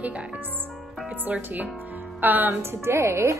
Hey guys, it's Lurty. Um, today,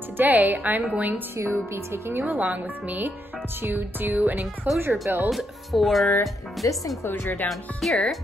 Today, I'm going to be taking you along with me to do an enclosure build for this enclosure down here.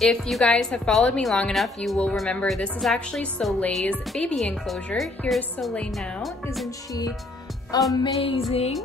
If you guys have followed me long enough, you will remember this is actually Soleil's baby enclosure. Here's Soleil now. Isn't she amazing?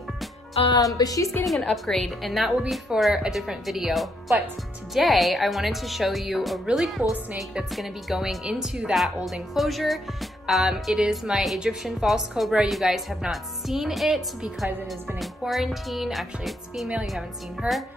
Um, but she's getting an upgrade and that will be for a different video. But today I wanted to show you a really cool snake that's gonna be going into that old enclosure. Um, it is my Egyptian false cobra. You guys have not seen it because it has been in quarantine. Actually, it's female, you haven't seen her.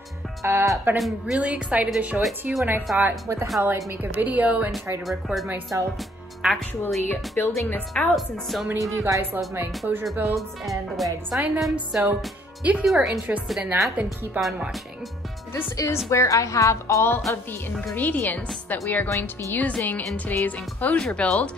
Uh, but I'm really excited to show it to you and I thought, what the hell, I'd make a video and try to record myself actually building this out since so many of you guys love my enclosure builds and the way I design them. So if you are interested in that, then keep on watching. This is where I have all of the ingredients that we are going to be using in today's enclosure build.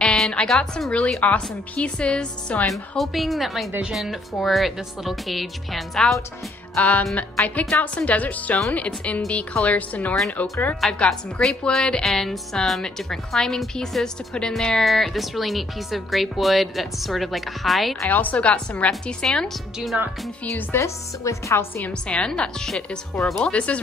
And I got some really awesome pieces, so I'm hoping that my vision for this little cage pans out. Um, I picked out some desert stone. It's in the color Sonoran Ochre. I've got some grape wood and some different climbing pieces to put in there. This really neat piece of grape wood that's sort of like a hide. I also got some Repti sand. Do not confuse this with calcium sand. That shit is horrible. This is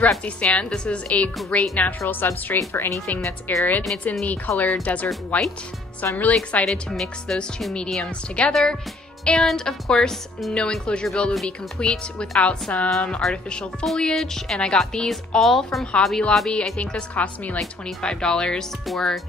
Repti sand. This is a great natural substrate for anything that's arid and it's in the color Desert White. So I'm really excited to mix those two mediums together and of course, no enclosure build would be complete without some artificial foliage. And I got these all from Hobby Lobby. I think this cost me like $25 for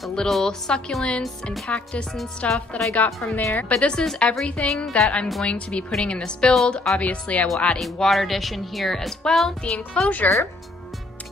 the little succulents and cactus and stuff that I got from there. But this is everything that I'm going to be putting in this build. Obviously, I will add a water dish in here as well. The enclosure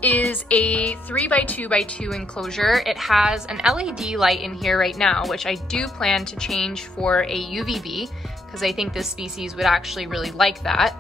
is a three by two by two enclosure. It has an LED light in here right now, which I do plan to change for a UVB because I think this species would actually really like that.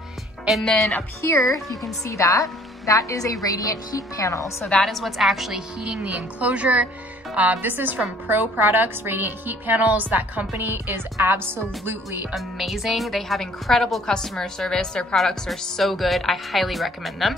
And then up here, you can see that, that is a radiant heat panel. So that is what's actually heating the enclosure. Uh, this is from Pro Products Radiant Heat Panels. That company is absolutely amazing. They have incredible customer service. Their products are so good. I highly recommend them.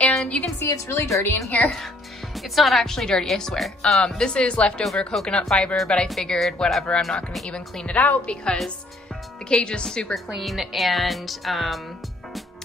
And you can see it's really dirty in here. It's not actually dirty, I swear. Um, this is leftover coconut fiber, but I figured whatever, I'm not gonna even clean it out because the cage is super clean and um,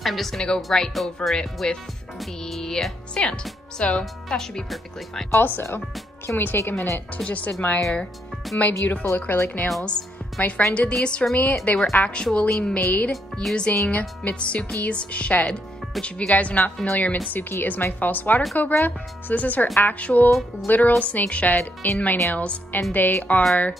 I'm just gonna go right over it with the sand. So that should be perfectly fine. Also, can we take a minute to just admire my beautiful acrylic nails? My friend did these for me. They were actually made using Mitsuki's shed which if you guys are not familiar, Mitsuki is my false water cobra. So this is her actual literal snake shed in my nails and they are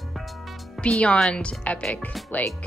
beyond epic. Like,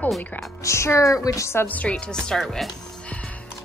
holy crap. Sure which substrate to start with.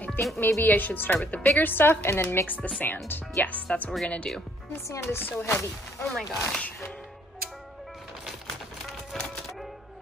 I think maybe I should start with the bigger stuff and then mix the sand. Yes, that's what we're gonna do. The sand is so heavy. Oh my gosh.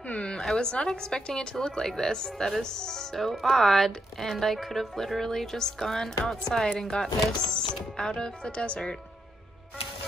Hmm, I was not expecting it to look like this. That is so odd. And I could have literally just gone outside and got this out of the desert.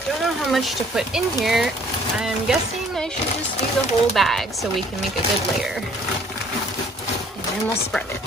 Don't know how much to put in here. I'm guessing I should just do the whole bag so we can make a good layer. And then we'll spread it.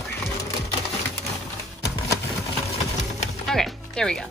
Okay, there we go.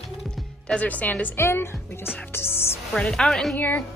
Desert sand is in. We just have to spread it out in here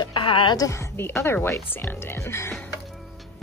and add the other white sand in.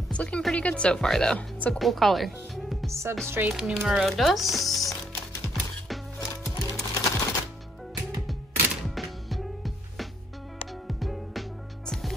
It's looking pretty good so far though. It's a cool color. Substrate numero dos.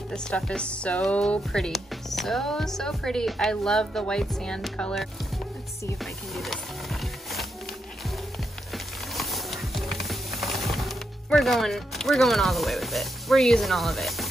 This stuff is so pretty. So, so pretty. I love the white sand color. Let's see if I can do this. We're going, we're going all the way with it. We're using all of it.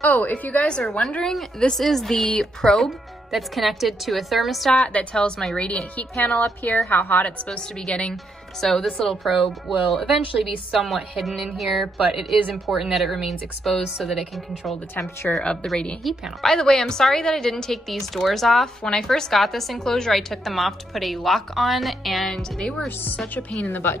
Oh, if you guys are wondering, this is the probe that's connected to a thermostat that tells my radiant heat panel up here how hot it's supposed to be getting. So this little probe will eventually be somewhat hidden in here, but it is important that it remains exposed so that it can control the temperature of the radiant heat panel. By the way, I'm sorry that I didn't take these doors off. When I first got this enclosure, I took them off to put a lock on and they were such a pain in the butt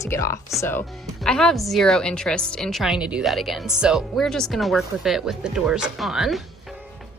to get off. So I have zero interest in trying to do that again. So we're just gonna work with it with the doors on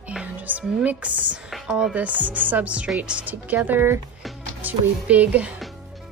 and just mix all this substrate together to a big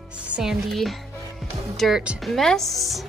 sandy dirt mess.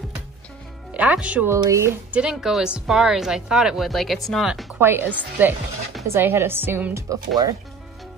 It actually didn't go as far as I thought it would. Like it's not quite as thick as I had assumed before,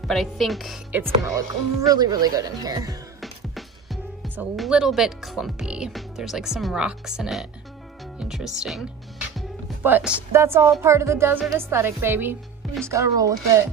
but I think it's gonna look really, really good in here. It's a little bit clumpy. There's like some rocks in it. Interesting. But that's all part of the desert aesthetic, baby. You just gotta roll with it.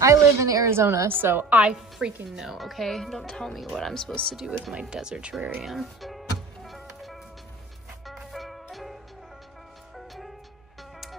I live in Arizona, so I freaking know, okay? Don't tell me what I'm supposed to do with my desert terrarium.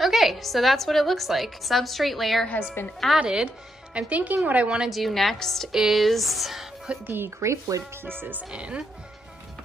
Okay, so that's what it looks like. Substrate layer has been added. I'm thinking what I wanna do next is put the grapewood pieces in.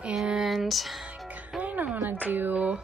And I kinda wanna do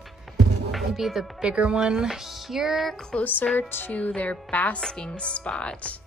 maybe the bigger one here closer to their basking spot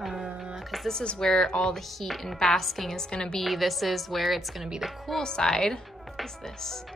because uh, this is where all the heat and basking is going to be. This is where it's going to be the cool side. What is this?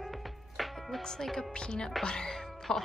It looks like a peanut butter ball.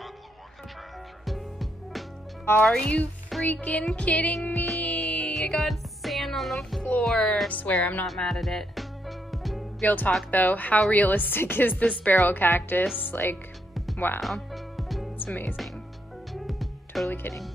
Are you freaking kidding me? I got sand on the floor. I swear I'm not mad at it. Real talk though, how realistic is this barrel cactus? Like, Wow, it's amazing. Totally kidding.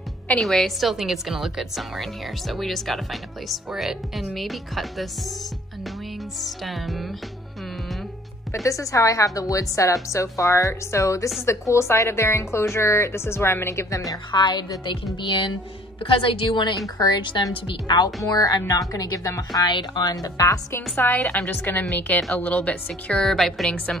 Anyway, still think it's gonna look good somewhere in here, so we just gotta find a place for it and maybe cut this annoying stem. Hmm. But this is how I have the wood set up so far. So this is the cool side of their enclosure. This is where I'm gonna give them their hide that they can be in. Because I do wanna encourage them to be out more, I'm not gonna give them a hide on the basking side. I'm just gonna make it a little bit secure by putting some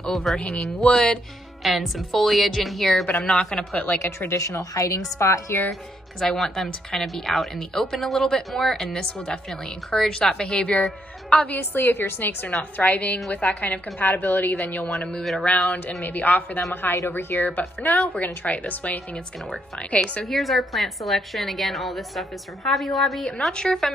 overhanging wood and some foliage in here, but I'm not gonna put like a traditional hiding spot here because I want them to kind of be out in the open a little bit more and this will definitely encourage that behavior. Obviously, if your snakes are not thriving with that kind of compatibility, then you'll wanna move it around and maybe offer them a hide over here. But for now, we're gonna try it this way. I think it's gonna work fine. Okay, so here's our plant selection. Again, all this stuff is from Hobby Lobby. I'm not sure if I'm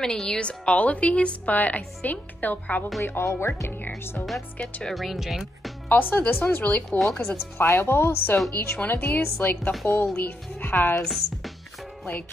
gonna use all of these, but I think they'll probably all work in here. So let's get to arranging. Also, this one's really cool because it's pliable. So each one of these, like the whole leaf has like,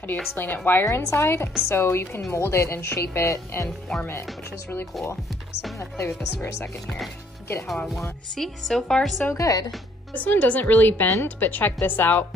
how do you explain it? Wire inside. So you can mold it and shape it and form it, which is really cool. So I'm gonna play with this for a second here. Get it how I want. See, so far so good. This one doesn't really bend, but check this out.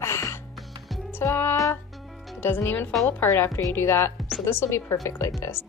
Ta-da! It doesn't even fall apart after you do that. So this will be perfect like this.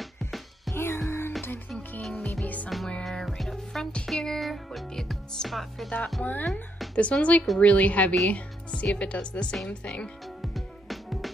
Spot for that one. This one's like really heavy. Let's see if it does the same thing.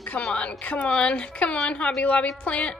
Come on, come on, come on, Hobby Lobby plant.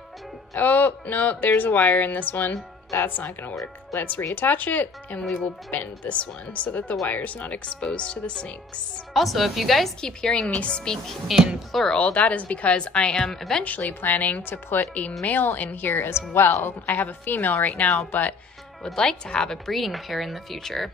Oh, no, there's a wire in this one. That's not gonna work. Let's reattach it and we will bend this one so that the wire's not exposed to the snakes. Also, if you guys keep hearing me speak in plural, that is because I am eventually planning to put a male in here as well. I have a female right now, but would like to have a breeding pair in the future.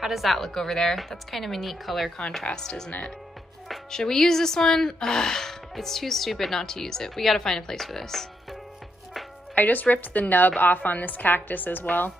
How does that look over there? That's kind of a neat color contrast, isn't it? Should we use this one? Ugh, it's too stupid not to use it. We gotta find a place for this. I just ripped the nub off on this cactus as well.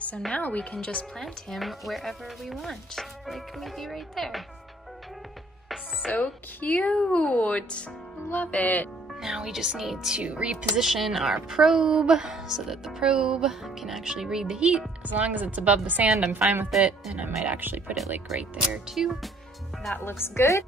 So now we can just plant him wherever we want. Like maybe right there. So cute. Love it. Now we just need to reposition our probe so that the probe can actually read the heat. As long as it's above the sand, I'm fine with it. And I might actually put it like right there too. That looks good.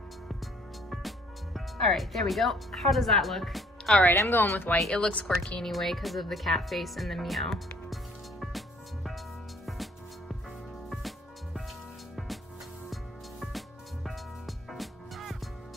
All right, there we go. How does that look? All right, I'm going with white. It looks quirky anyway because of the cat face and the meow.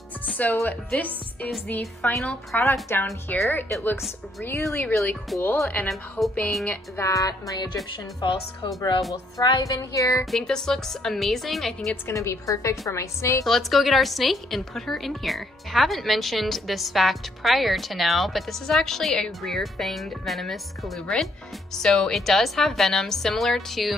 So this is the final product down here. It looks really, really cool and I'm hoping that my Egyptian false cobra will thrive in here. I think this looks amazing. I think it's gonna be perfect for my snake. So let's go get our snake and put her in here. I haven't mentioned this fact prior to now, but this is actually a rear-fanged venomous colubrid. So it does have venom similar to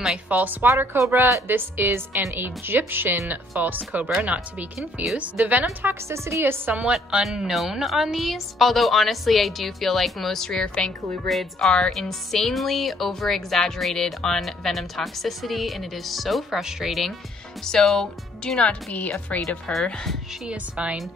my false water cobra. This is an Egyptian false cobra, not to be confused. The venom toxicity is somewhat unknown on these, although honestly I do feel like most rear fang colubrids are insanely over exaggerated on venom toxicity and it is so frustrating. So do not be afraid of her. She is fine,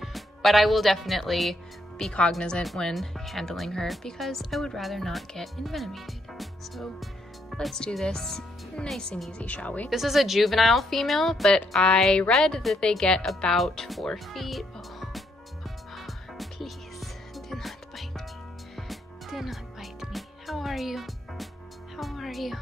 but I will definitely be cognizant when handling her because I would rather not get envenomated. So let's do this nice and easy, shall we? This is a juvenile female, but I read that they get about four feet. Oh, you?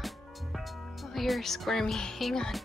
Oh, you're squirmy. Hang on.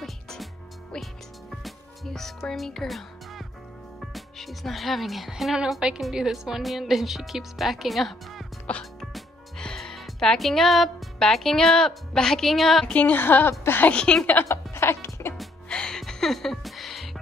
Wait, wait. You squirmy girl. She's not having it. I don't know if I can do this one handed. She keeps backing up. Backing up, backing up, backing up, backing up, backing up, backing up.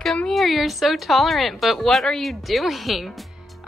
Come here, you're so tolerant, but what are you doing?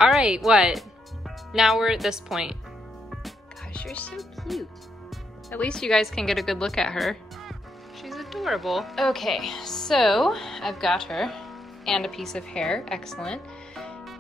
All right, what? Now we're at this point. Gosh, you're so cute. At least you guys can get a good look at her. She's adorable. Okay, so I've got her and a piece of hair, excellent.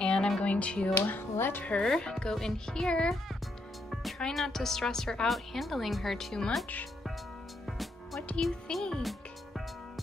And I'm going to let her go in here. Try not to stress her out handling her too much. What do you think?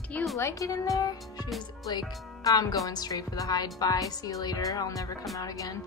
Do you like it in there? She's like, I'm going straight for the hide. Bye, see you later. I'll never come out again.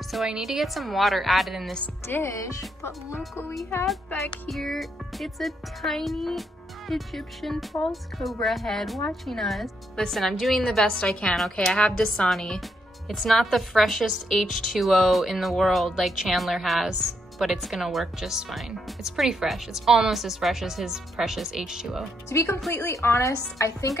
So I need to get some water added in this dish, but look what we have back here. It's a tiny Egyptian false cobra head watching us. Listen, I'm doing the best I can, okay? I have Dasani. It's not the freshest H2O in the world like Chandler has, but it's gonna work just fine. It's pretty fresh. It's almost as fresh as his precious H2O. To be completely honest, I think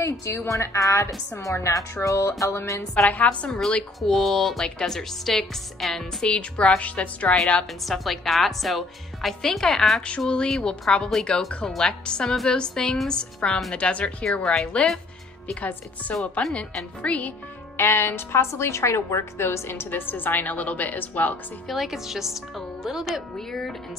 I do wanna add some more natural elements, but I have some really cool like desert sticks and sagebrush that's dried up and stuff like that. So I think I actually will probably go collect some of those things from the desert here where I live because it's so abundant and free and possibly try to work those into this design a little bit as well because I feel like it's just a little bit weird and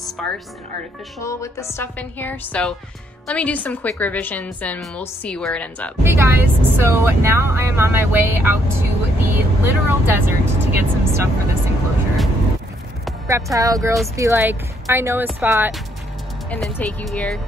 sparse and artificial with this stuff in here. So let me do some quick revisions and we'll see where it ends up. Hey guys, so now I am on my way out to the literal desert to get some stuff for this enclosure. Reptile girls be like, I know a spot, and then take you here.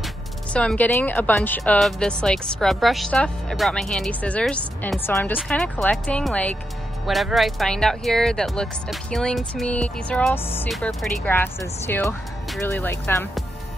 So I'm getting a bunch of this like scrub brush stuff. I brought my handy scissors and so I'm just kind of collecting like whatever I find out here that looks appealing to me. These are all super pretty grasses too. I really like them.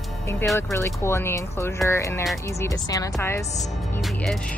I think they look really cool in the enclosure and they're easy to sanitize, easy-ish.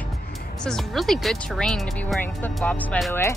This is really good terrain to be wearing flip-flops by the way.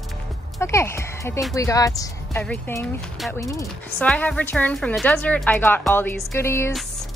Okay, I think we got everything that we need. So I have returned from the desert. I got all these goodies.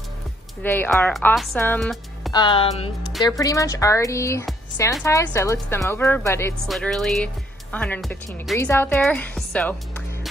They are awesome. Um, they're pretty much already sanitized. I looked them over, but it's literally 115 degrees out there. So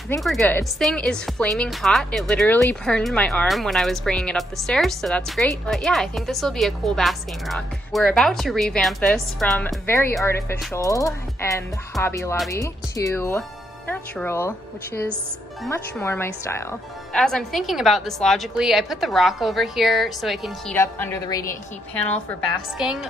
I think we're good. This thing is flaming hot. It literally burned my arm when I was bringing it up the stairs, so that's great. But yeah, I think this will be a cool basking rock. We're about to revamp this from very artificial and Hobby Lobby to natural, which is much more my style. As I'm thinking about this logically, I put the rock over here so it can heat up under the radiant heat panel for basking,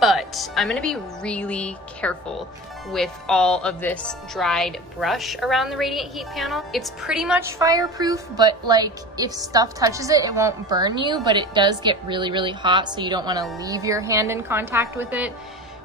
but I'm gonna be really careful with all of this dried brush around the radiant heat panel. It's pretty much fireproof, but like if stuff touches it, it won't burn you, but it does get really, really hot, so you don't wanna leave your hand in contact with it.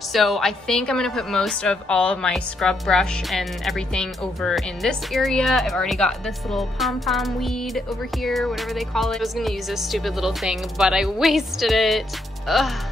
So I think I'm gonna put most of all of my scrub brush and everything over in this area. I've already got this little pom-pom weed over here, whatever they call it. I was gonna use this stupid little thing, but I wasted it. Ugh.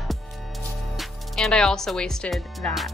And I also wasted that.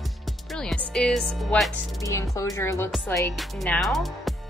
Brilliant. This is what the enclosure looks like now.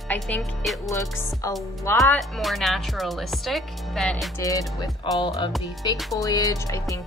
I think it looks a lot more naturalistic than it did with all of the fake foliage. I think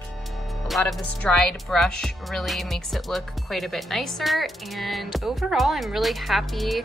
lot of this dried brush really makes it look quite a bit nicer. And overall, I'm really happy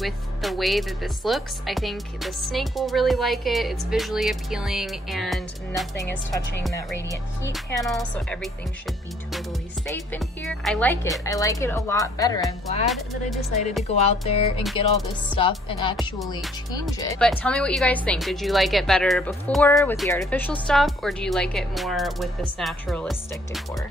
with the way that this looks. I think the snake will really like it. It's visually appealing and nothing is touching that radiant heat panel, so everything should be totally safe in here. I like it. I like it a lot better. I'm glad that I decided to go out there and get all this stuff and actually change it. But tell me what you guys think. Did you like it better before with the artificial stuff or do you like it more with this naturalistic decor?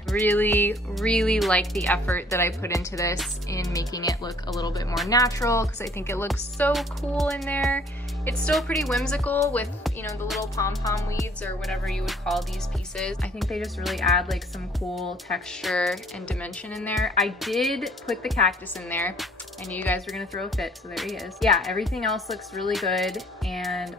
Really, really like the effort that I put into this in making it look a little bit more natural because I think it looks so cool in there. It's still pretty whimsical with, you know, the little pom-pom weeds or whatever you would call these pieces. I think they just really add like some cool texture and dimension in there. I did put the cactus in there. I knew you guys were gonna throw a fit, so there he is. Yeah, everything else looks really good and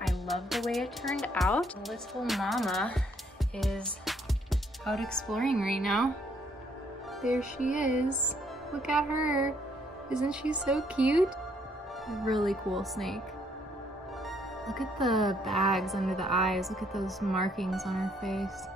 I love the way it turned out. Little mama is out exploring right now. There she is. Look at her. Isn't she so cute? Really cool snake. Look at the bags under the eyes. Look at those markings on her face.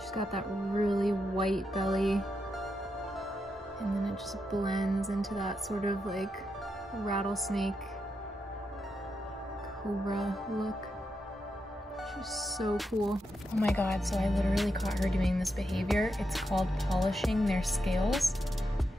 She's got that really white belly. And then it just blends into that sort of like rattlesnake cobra look. She's so cool. Oh my god, so I literally caught her doing this behavior. It's called polishing their scales.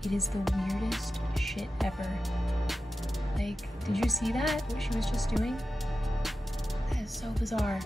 It is the weirdest shit ever. Like, did you see that? What she was just doing? That is so bizarre.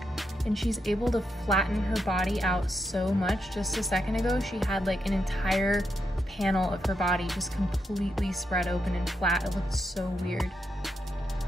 And she's able to flatten her body out so much. Just a second ago, she had like an entire panel of her body just completely spread open and flat. It looked so weird.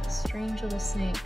Strange little snake.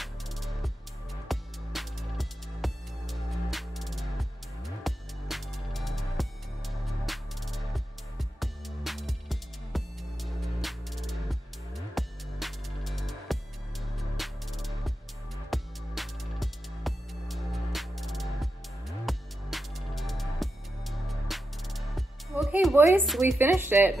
Okay boys, we finished it.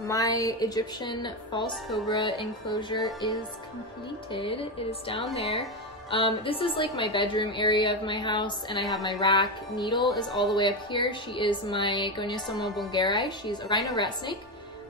My Egyptian false cobra enclosure is completed. It is down there. Um, this is like my bedroom area of my house and I have my rack. Needle is all the way up here. She is my Gonyosoma boulengeri. She's a rhino rat snake.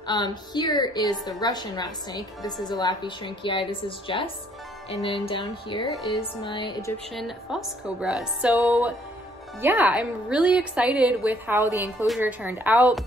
Um, here is the Russian rat snake. This is a Lappy shrinky This is Jess. And then down here is my Egyptian false cobra. So yeah, I'm really excited with how the enclosure turned out.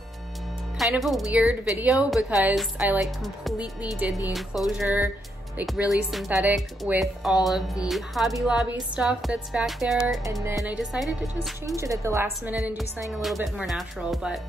Kind of a weird video because I like completely did the enclosure like really synthetic with all of the Hobby Lobby stuff that's back there. And then I decided to just change it at the last minute and do something a little bit more natural. But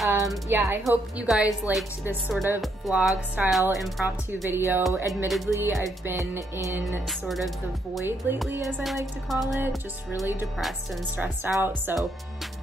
um, yeah, I hope you guys liked this sort of vlog style impromptu video. Admittedly, I've been in sort of the void lately, as I like to call it, just really depressed and stressed out. So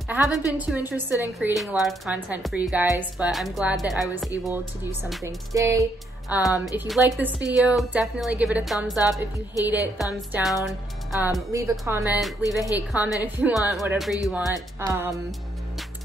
I haven't been too interested in creating a lot of content for you guys, but I'm glad that I was able to do something today. Um, if you like this video, definitely give it a thumbs up. If you hate it, thumbs down. Um, leave a comment, leave a hate comment if you want, whatever you want. Um,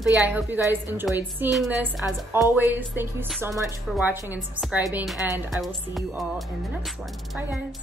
but yeah, I hope you guys enjoyed seeing this. As always, thank you so much for watching and subscribing, and I will see you all in the next one. Bye, guys.